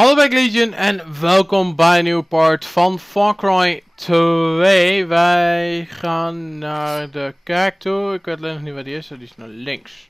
Hallo Back Legion en welkom bij een nieuwe part van Far Cry 2. Wij gaan naar de kerk toe. Ik weet alleen nog niet waar die is, die is naar links.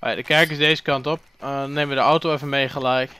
De kerk is deze kant op. Uh, nemen we de auto even mee gelijk.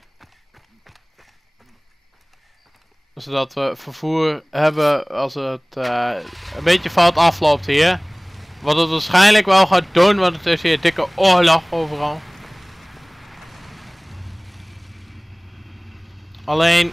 Zodat we vervoer hebben als het uh, een beetje fout afloopt hier. Wat het waarschijnlijk wel gaat doen, want het is hier dikke oorlog overal. Alleen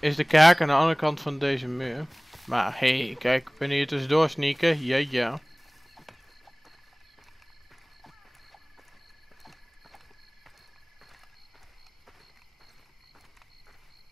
is de kerk aan de andere kant van deze muur. Maar hey, kijk, ik ben hier tussendoor sneaken. Ja, ja.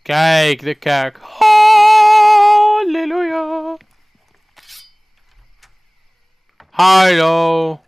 Kijk, de kerk. Halleluja. Hallo.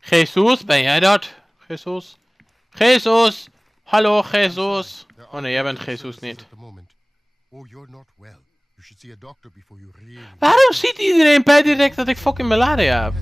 Jesus, ben jij dat? Jesus. Jesus. Hallo, Jesus. Oh nee, jij bent Jesus niet. Waarom ziet iedereen per direct dat ik fucking malaria heb?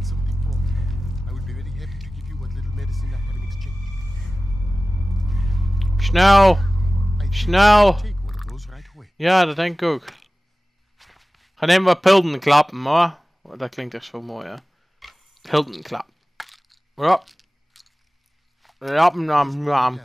Snel! Snel! Ja, dat denk ik ook. Ga nemen wat pilden klappen, maar. Dat klinkt echt zo mooi, hè. Pilden klap. Ja. Ja, nam, nam.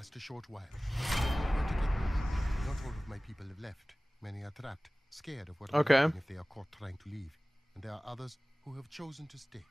Many are trapped, scared of what okay. will happen if they are caught trying to leave. And there are others who have chosen to stay.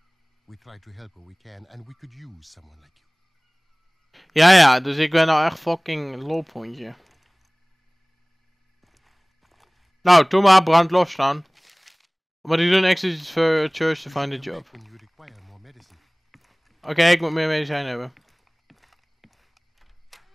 We try to help where we can, and we could use someone like you. Ja, ja, dus ik ben nou echt fucking loophondje. Nou, doe maar, brand los dan. Maar die doen exit for church to find a job. Oké, okay, ik moet meer medicijn hebben.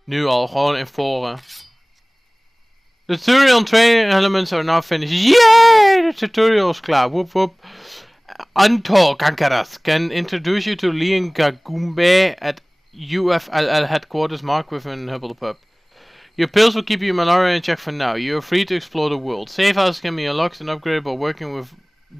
Nu al, gewoon in voren. The tutorial and training elements are now finished. Yay! The tutorial is klaar. Whoop whoop. Anto Kankaras can introduce you to Leon Gagumbe at UFLL headquarters marked with an Hubble Pub. Your pills will keep you malaria in check for now. You are free to explore the world. Safe houses can be unlocked and upgraded by working with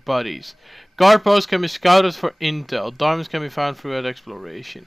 buddies. Guard posts can be scouted for intel. Diamonds can be found throughout exploration.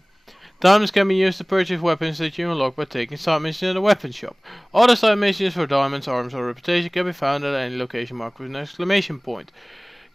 Diamonds can be used to purchase weapons that you unlock by taking side missions in the weapon shop. Other side missions for diamonds, arms or reputation can be found at any location marked with an exclamation point.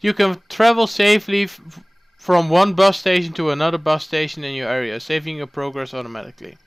You can travel safely from one bus station to another bus station in your area, saving your progress automatically.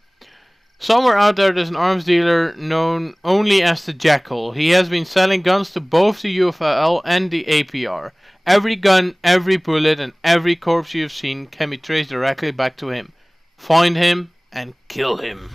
Somewhere out there there's an arms dealer known only as the Jackal. He has been selling guns to both the UFL and the APR. Every gun, every bullet and every corpse you've seen can be traced directly back to him. Find him and kill him.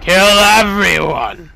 Kill everyone!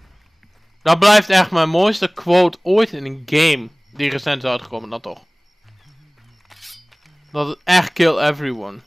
Dat blijft echt mijn mooiste quote ooit in een game die recent is uitgekomen, dat toch. Dat het echt kill everyone.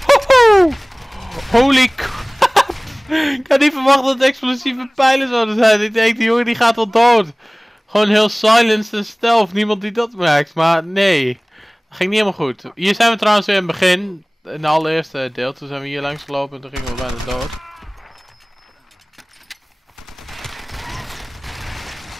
Holy crap! Ik had niet verwacht dat het explosieve pijlen zouden zijn. Ik denk, die jongen die gaat wel dood. Gewoon heel silenced en stealth. Niemand die dat merkt. Maar nee. Dat ging niet helemaal goed. Hier zijn we trouwens weer in het begin. In de allereerste deel. Toen zijn we hier langs gelopen en toen gingen we bijna dood.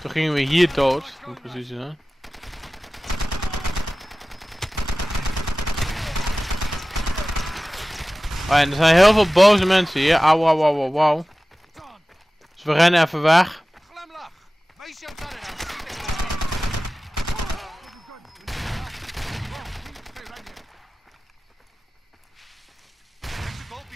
Toen gingen we hier dood. Precies, hè. Oh, en er zijn heel veel boze mensen hier. Auw, auw, auw, auw. Dus we rennen even weg.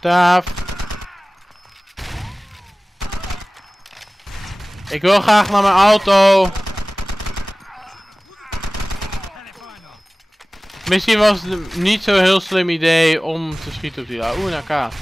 Staaf. Ik wil graag naar mijn auto. Misschien was het niet zo heel slim idee om te schieten op die... Oeh, naar K.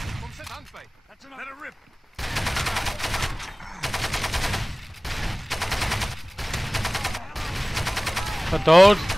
Ga dood.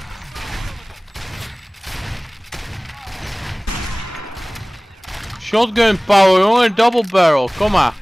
Shotgun power, jongen. Double barrel. Kom maar.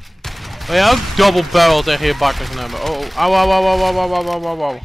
Wil jij ook double barrel tegen je bakkers nemen? Oh, oh. Au, au, au, au, au, au, au, au, au.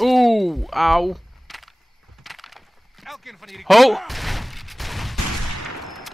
Oeh, au. Ho!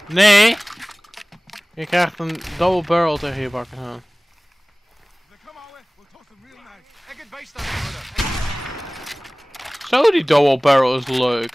Nee! Je krijgt een double barrel tegen je bakken aan. Zo, die double barrel is leuk.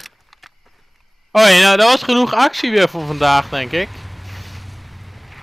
Oh ja, nou dat was genoeg actie weer voor vandaag, denk ik.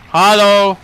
Hallo.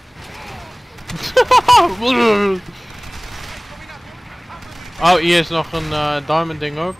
oh, hier is nog een uh, diamond ding ook.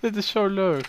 Dit is zo leuk.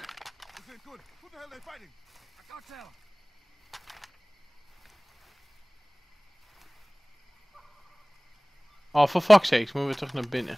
Oh, for fuck's sake, moeten we terug naar binnen.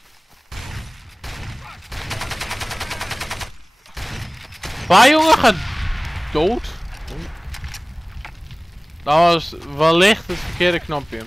Waar jongen gaat dood? Dat was wellicht het verkeerde knopje.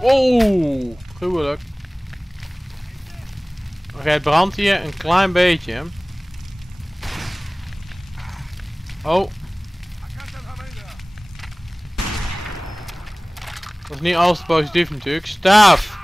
Oh, gruwelijk. Oké, het brandt hier een klein beetje. Oh. Dat is niet alles positief natuurlijk. Staaf!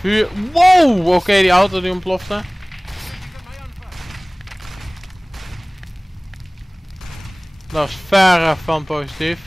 Vuur. Wow! Oké, die auto die ontplofte. Dat is verre van positief.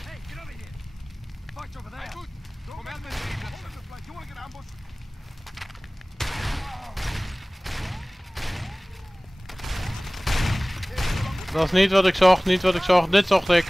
Dat is niet wat ik zocht, niet wat ik zocht. Dit zocht ik.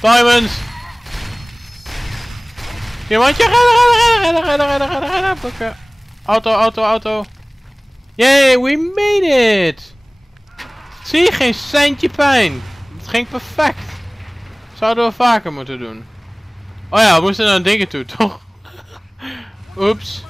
Diamonds! Iemandje rennen, rennen, rennen, rennen, rennen, rennen, rennen. Auto, auto, auto. Yay, we made it! Zie, geen centje pijn. Het ging perfect. Zouden we vaker moeten doen. Oh ja, we moesten naar dingen toe, toch? Oeps.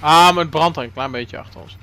Ah, maar het brandt er een klein beetje achter ons.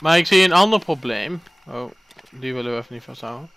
Maar ik zie een ander probleem. Oh, die willen we even niet vasthouden.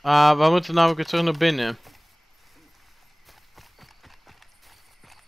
Ah, we moeten namelijk weer terug naar binnen.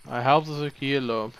Hij helpt als ik hier loop.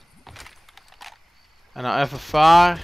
En nou even vaar.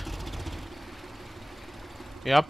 Yep.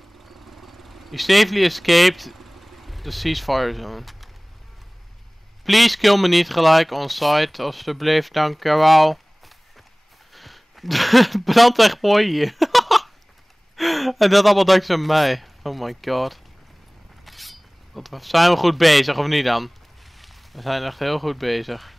You safely escaped the ceasefire zone. Please kill me niet gelijk on site, alsjeblieft, dankjewel. Brandt echt mooi hier. en dat allemaal dankzij mij. Oh my god. Wat, zijn we goed bezig of niet dan? We zijn echt heel goed bezig.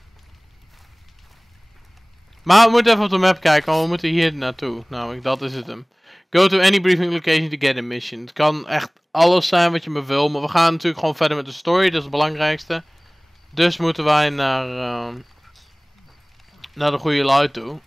Maar we moeten even op de map kijken, want we moeten hier naartoe. Namelijk, dat is het hem. Go to any briefing location to get a mission. Het kan echt alles zijn wat je me wil, maar we gaan natuurlijk gewoon verder met de story, dat is het belangrijkste. Dus moeten wij naar, uh, naar de goede lui toe.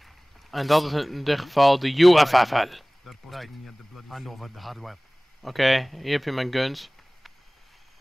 En dat is in dit geval de UFFL. Oké, hier heb je mijn guns.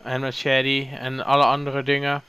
En mijn shady en alle andere dingen.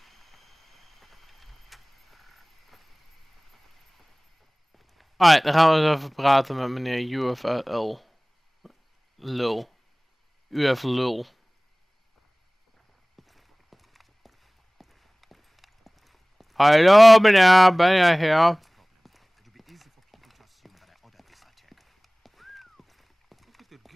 Alright, dan gaan we eens even praten met meneer UFL. Lul. UF Lul. Hallo meneer, ben jij hier?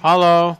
Hallo.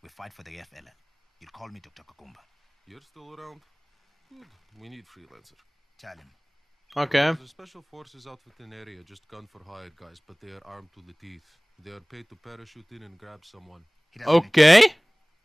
We fight for the FLN. You call me Dr. Kakumba. You're still around? Good. We need freelancer. Tell him. Okay. There's a special forces outfit in area, just gun for hired guys, but they are armed to the teeth. They are paid to parachute in and grab someone. Okay.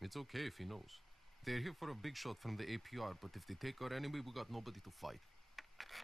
It's okay if he knows. They're here for a big shot from the APR, but if they take our enemy, we got nobody to fight.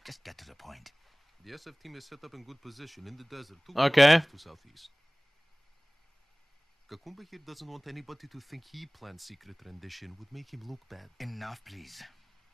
Just get to the point. The SF team is set up in good position in the desert, two Okay. to southeast. Kakumba here doesn't want anybody to think he planned secret rendition would make him look bad. Enough, please.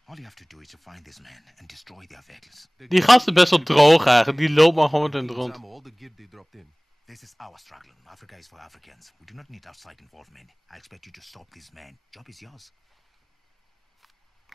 All you have to do is to find this man and destroy their vehicles. Die gast is best wel droog eigenlijk. Die loopt maar gewoon in het rond. All the gear they dropped in. This is our struggle. Africa is for Africans. We do not need outside involvement. I expect you to stop this man. Job is yours.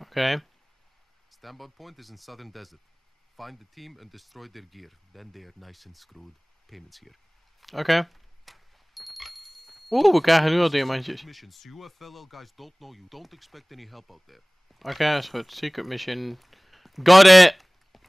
Okay. Standby point is in southern desert. Find the team and destroy their gear. Then they are nice and screwed. Payments here. Okay. Oeh, we krijgen nu al diamantjes. Missions. You fellow guys don't know you. Don't expect any help out there. Oké, dat is goed. Secret mission. Got it!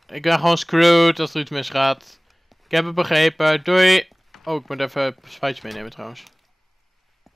Ik ben gewoon screwed als er iets misgaat. Ik heb het begrepen. Doei! Oh, ik moet even spuitjes meenemen trouwens.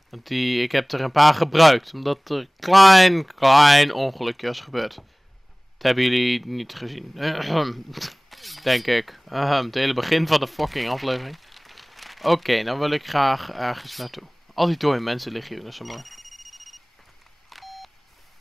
Want die, ik heb er een paar gebruikt. Omdat er klein, klein ongelukje was gebeurd. Dat hebben jullie niet gezien. Denk ik. Het hele begin van de fucking aflevering. Oké, dan wil ik graag ergens naartoe. Al die dode mensen liggen hier, dat is zo mooi.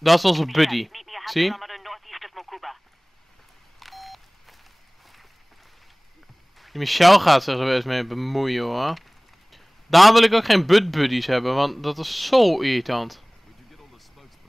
Dat is onze buddy. Zie? Die Michel gaat zich er eens mee bemoeien hoor. Daar wil ik ook geen bud buddies hebben, want dat is zo irritant.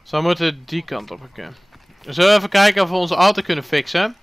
Zo moeten die kant op een We zullen even kijken of we onze auto kunnen fixen.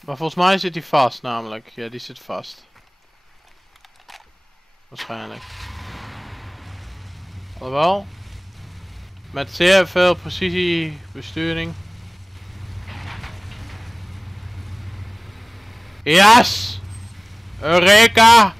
Maar volgens mij zit hij vast namelijk. Ja, die zit vast. Waarschijnlijk. Alhoewel. Met zeer veel precisie besturing. Yes! Eureka!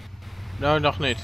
Nou, nog niet.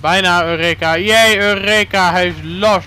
Bijna Eureka. Jee, Eureka, is los.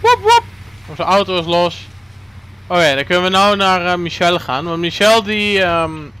Woep woep. Onze auto is los. Oh ja, dan kunnen we nou naar uh, Michel gaan. Want Michel die um,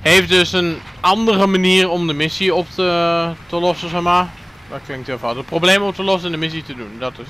heeft dus een andere manier om de missie op te, te lossen, zeg maar. Dat klinkt heel fout. Het probleem op te lossen en de missie te doen. Dat is.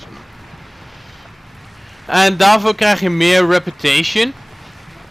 En daarvoor krijg je meer reputation.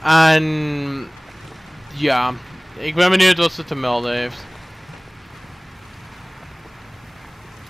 En ja, ik ben benieuwd wat ze te melden heeft.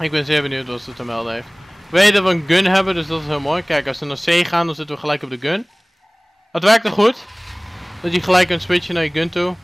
Ik ben zeer benieuwd wat ze te melden heeft. Ik weet dat we een gun hebben, dus dat is heel mooi. Kijk, als we naar C gaan, dan zitten we gelijk op de gun. Het werkt er goed. Dat je gelijk kunt switchen naar je gun toe.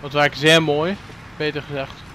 Dat werkt zeer mooi, beter gezegd.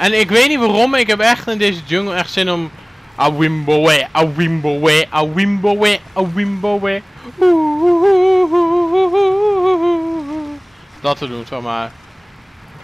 En ik weet niet waarom, ik heb echt in deze jungle echt zin om... A Wimbowe, a Wimbowe, a Wimbowe, a Wimbowe. Dat te doen, zeg maar.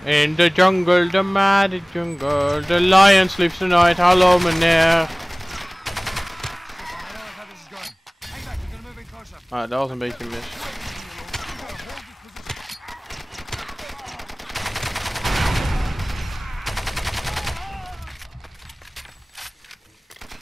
In the jungle, the mad jungle, the lion sleeps tonight. Hallo meneer. Ah, dat was een beetje mis.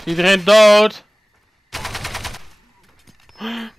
Iedereen dood?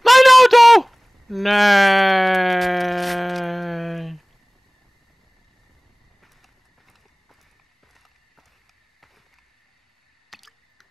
Mijn auto! Nee.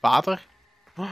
Water? We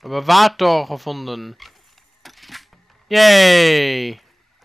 hebben water gevonden. Yay!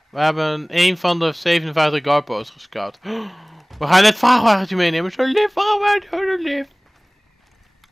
We hebben een van de 57 garpo's gescout. We gaan het vrachtwagentje meenemen. Zo lief vrachtwagentje, zo lief.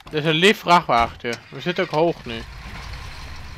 Dit is een lief vrachtwagentje. We zitten ook hoog nu.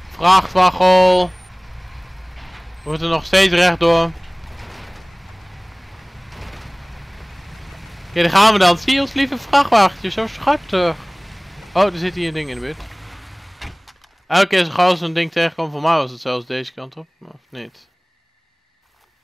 Vrachtwaggel. We moeten nog steeds rechtdoor. Oké, daar gaan we dan. Zie ons lieve vrachtwagentje, zo schattig. Oh, er zit hier een ding in de buurt. Elke keer als zo'n ding tegenkomt, voor mij was het zelfs deze kant op. Of niet?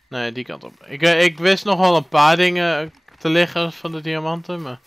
Nee, die kant op. Ik, eh, ik wist nog wel een paar dingen te liggen van de diamanten, maar...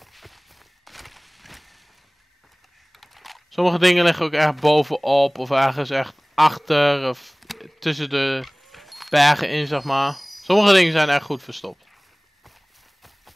Sommige dingen liggen ook echt bovenop of ergens echt achter of tussen de bergen in, zeg maar. Sommige dingen zijn echt goed verstopt.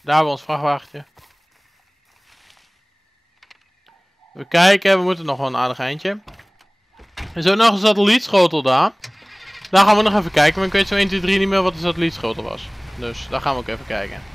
Daar hebben we ons vrachtwagentje. We kijken, we moeten nog wel een aardig eindje. Er is ook nog een satellietschotel daar. Daar gaan we nog even kijken, maar ik weet zo 1, 2, 3 niet meer wat de satellietschotel was. Dus daar gaan we ook even kijken.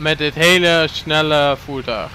Met dit hele snelle voertuig.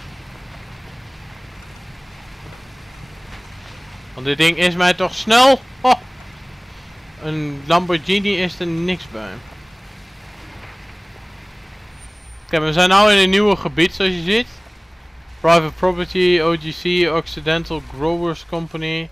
Want dit ding is mij toch snel? Een Lamborghini is er niks bij. Oké, we zijn nu in een nieuwe gebied zoals je ziet. Private Property, OGC, Occidental Growers Company.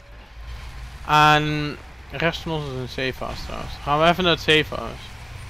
En rechts van ons is een safe house. Gaan we even naar het safe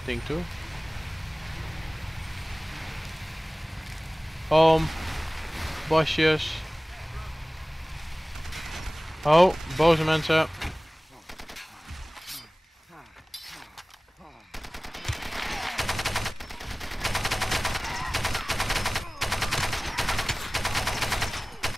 ding toe. Boom. Bosjes. Oh, boze mensen.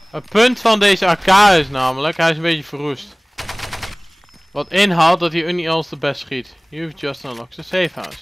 Het punt van deze AK is namelijk, hij is een beetje verroest. Wat inhoudt dat hij niet als de best schiet. You've just unlocked the safe house.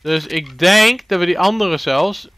Dus ik denk dat we die andere zelfs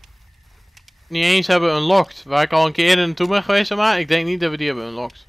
niet eens hebben unlocked. Waar ik al een keer eerder naartoe ben geweest, maar. Ik denk niet dat we die hebben unlocked.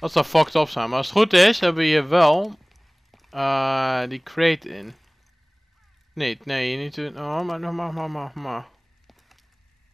Dat zou fucked up zijn. Maar als het goed is, hebben we hier wel eh, die crate in. Nee, nee, niet doen. Oh, maar, maar, maar, maar, maar.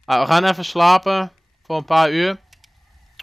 Ah, we gaan even slapen voor een paar uur.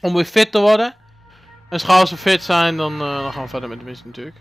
Om weer fit te worden. En als we fit zijn, dan, eh, dan gaan we verder met de missie natuurlijk.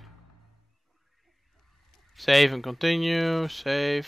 Save en continue. Save.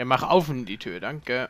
Je mag over die deur, dank je.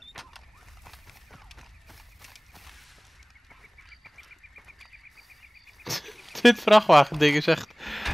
Dit vrachtwagen is echt...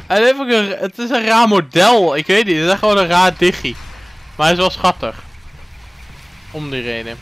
En ik een, het is een raar model. Ik weet niet, het is echt gewoon een raar digi. Maar hij is wel schattig. Om die reden.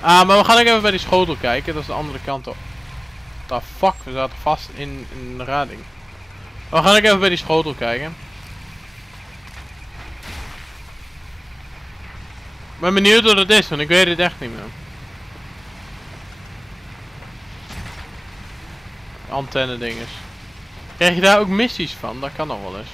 Ah, maar we gaan ook even bij die schotel kijken. Dat is de andere kant op. The fuck, we zaten vast in, in de rading. We gaan ook even bij die schotel kijken. Ik ben benieuwd wat het is, want ik weet het echt niet meer. Antenne dinges. Krijg je daar ook missies van? Dat kan nog wel eens.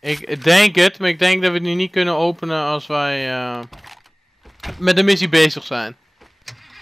Ik denk het, maar ik denk dat we die niet kunnen openen als wij uh, met de missie bezig zijn.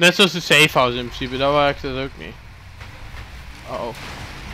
Net zoals de safe house in principe, daar werkt het ook niet. Uh oh.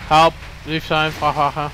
Help, lief zijn, vrachtwagen.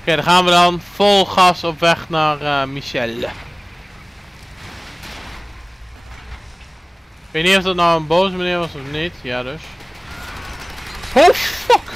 Oké, dan gaan we dan vol gas op weg naar uh, Michelle. Ik weet niet of dat nou een boze meneer was of niet. Ja dus. Oh fuck!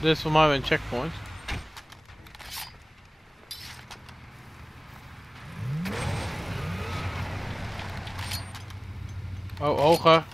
Dit is voor mij een checkpoint. Oh, hoger.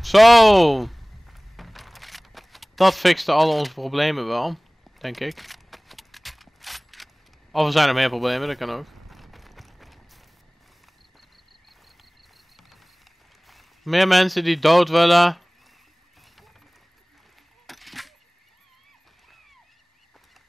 Zo! Dat fixte al onze problemen wel, denk ik. Of er zijn er meer problemen, dat kan ook. Meer mensen die dood willen.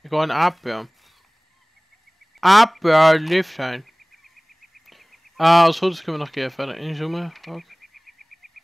Ik hoor een aapje. Aapje, lief zijn. Ah, als goed is kunnen we nog een keer verder inzoomen.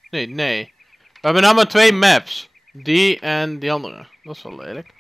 Nee, nee. We hebben maar twee maps. Die en die andere. Dat is wel lelijk.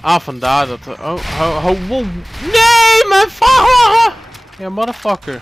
Ah, vandaar dat er... Oh, oh, wow. Nee, mijn vrachtwagen! Ja, motherfucker.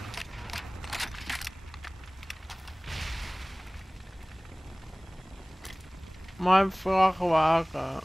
Mijn vrachtwagen.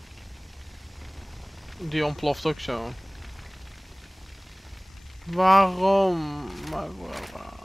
Die ontploft ook zo. Waarom? Mijn vrachtwagen.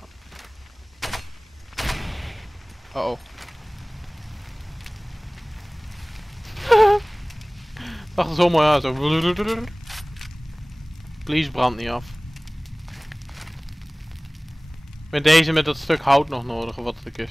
Uh oh. Dacht er zo mooi uit. Please brand niet af. Met deze met dat stuk hout nog nodig of wat het is.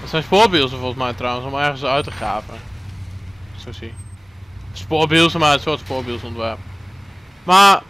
Dat zijn spoorbielsen volgens mij trouwens om ergens uit te graven. Zo zie. Spoorbielsen maar een soort spoorbielsontwerp. Maar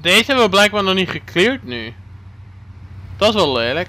deze hebben we blijkbaar nog niet gecleared nu. Dat is wel lelijk.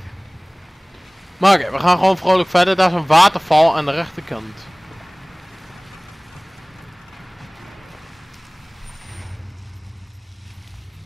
Maar oké, we gaan gewoon vrolijk verder. Daar is een waterval aan de rechterkant.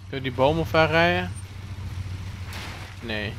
Kun die bomen verrijden? Nee.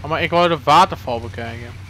Oh, maar ik wil de waterval bekijken.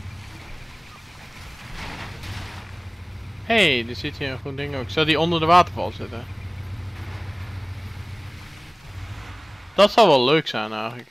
Hey, er zit hier een goed ding ook. Zou die onder de waterval zitten? Dat zou wel leuk zijn eigenlijk.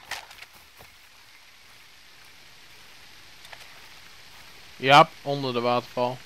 Ja, onder de waterval.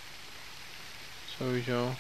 Sowieso.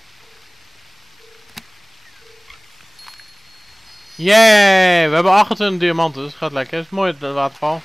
Yay! We hebben 28 diamanten, dus het gaat lekker. Het is mooi, de waterval.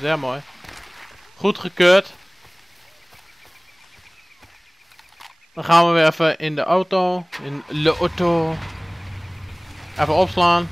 Zeer mooi. Goed gekeurd. Dan gaan we weer even in de auto. In de auto. Even opslaan.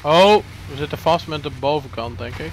Oh, we zitten vast met de bovenkant, denk ik.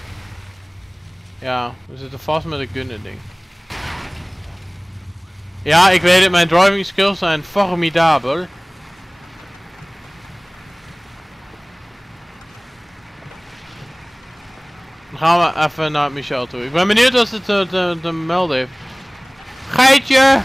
Ja, we zitten vast met een gunnen ding. Ja, ik weet het, mijn driving skills zijn formidabel. Gaan we even naar Michel toe. Ik ben benieuwd wat het te, te, te melden heeft. Geitje!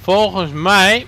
Volgens mij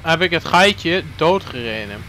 heb ik het geitje doodgereden.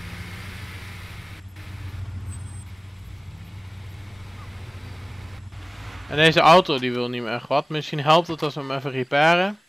En deze auto die wil niet meer echt wat. Misschien helpt het als we hem even reparen.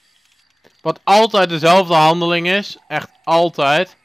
Wat altijd dezelfde handeling is. Echt altijd.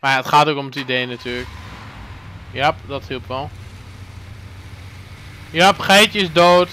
Maar ja, het gaat ook om het idee natuurlijk. Ja, dat hielp wel. Ja, geitje is dood.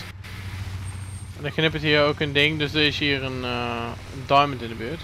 En dan knippert hier ook een ding. Dus er is hier een, uh, diamond in de buurt.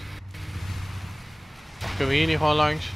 Kunnen we hier niet gewoon langs?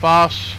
Pas.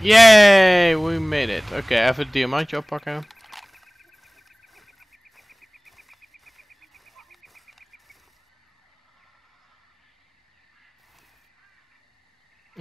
Yay, we made it. Oké, even het diamantje oppakken.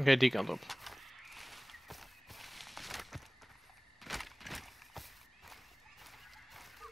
Oké, die kant op.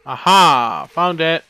Aha, found it.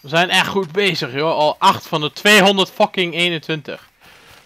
We zijn echt goed bezig, joh. Al 8 van de 200 fucking 21.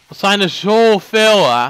Dat zijn er zoveel, hè.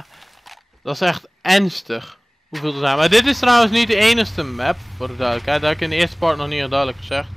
Dat is echt ernstig. Hoeveel er zijn. Maar dit is trouwens niet de enige map, voor de duidelijkheid. Dat heb ik in de eerste part nog niet duidelijk gezegd.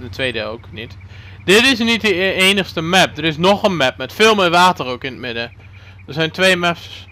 De tweede ook niet. Dit is niet de e- enigste map. Er is nog een map met veel meer water ook in het midden. Er zijn twee maps.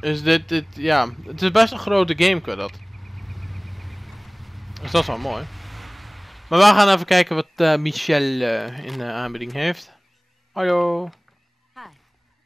Dus dit, dit, ja. Het is best een grote game qua dat. Dus dat is wel mooi. Maar we gaan even kijken wat uh, Michel uh, in de aanbieding heeft. Hallo. Hi.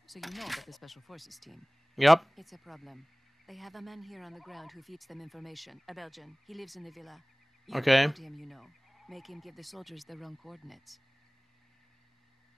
So you know about the Special Forces team? Yep. It's a problem. They have a man here on the ground who feeds them information. A Belgian. He lives in the villa. You Okay. him, you know. Make him give the soldiers the wrong coordinates.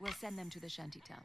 We'll send them to the shanty town.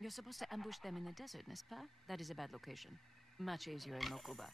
You're supposed to ambush them in the desert, n'est-ce pas? That is a bad location. Much easier in Mokuba.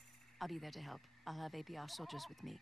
I'll be there to help. I'll have APR soldiers with me.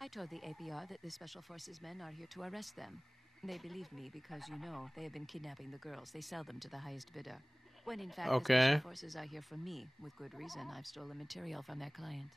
I told the APR that the Special Forces men are here to arrest them. They believe me because, you know, they have been kidnapping the girls. They sell them to the highest bidder. When in fact, the Special Forces are here for me, with good reason. I've stolen material from their client.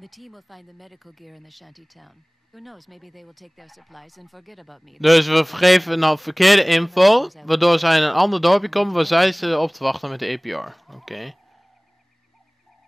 The team will find the medical gear in the shanty town. Who knows, maybe they will take their supplies and forget about me. Dus we geven nou verkeerde info, waardoor zij in een ander dorpje komen waar zij ze op te wachten met de APR. Oké.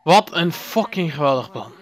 Wat een fucking geweldig plan.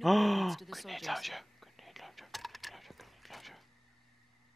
Oh, launcher.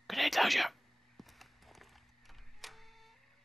Grenade launcher.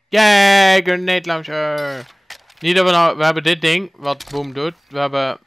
Yay, grenade launcher. Niet dat we nou, we hebben dit ding, wat boom doet. We hebben...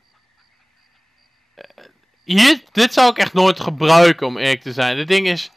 Hier, dit zou ik echt nooit gebruiken om eerlijk te zijn. Dit ding is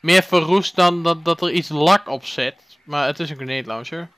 meer verroest dan dat, dat er iets lak op zit. Maar het is een grenade launcher.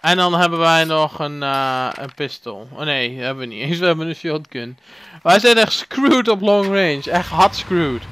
En dan hebben wij nog een, eh een pistool. Oh nee, hebben we niet eens. We hebben een shotgun. Wij zijn echt screwed op long range. Echt hard screwed.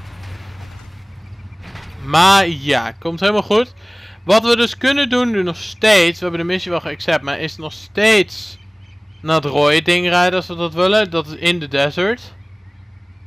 Maar ja, komt helemaal goed. Wat we dus kunnen doen nu nog steeds. We hebben de missie wel geaccept. Maar is nog steeds naar het rode ding rijden als we dat willen. Dat is in de desert.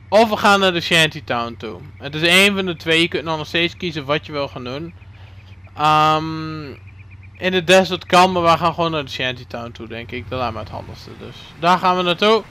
Of we gaan naar de shantytown toe. Het is één van de twee. Je kunt nog steeds kiezen wat je wil gaan doen. Ehm in de desert kan, maar we gaan gewoon naar de shantytown toe, denk ik. Dat lijkt me het handigste. Dus daar gaan we naartoe.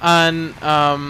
En ehm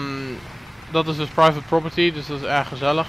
dat is dus private property, dus dat is erg gezellig.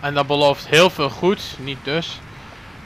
En dat belooft heel veel goeds, niet dus.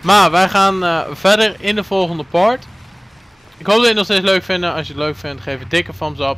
Maar wij gaan eh, verder in de volgende part. Ik hoop dat je het nog steeds leuk vindt. Als je het leuk vindt, geef een dikke thumbs up.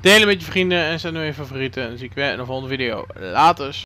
Deel het met je vrienden en zet in je favorieten. En dan zie ik weer in de volgende video. Laters.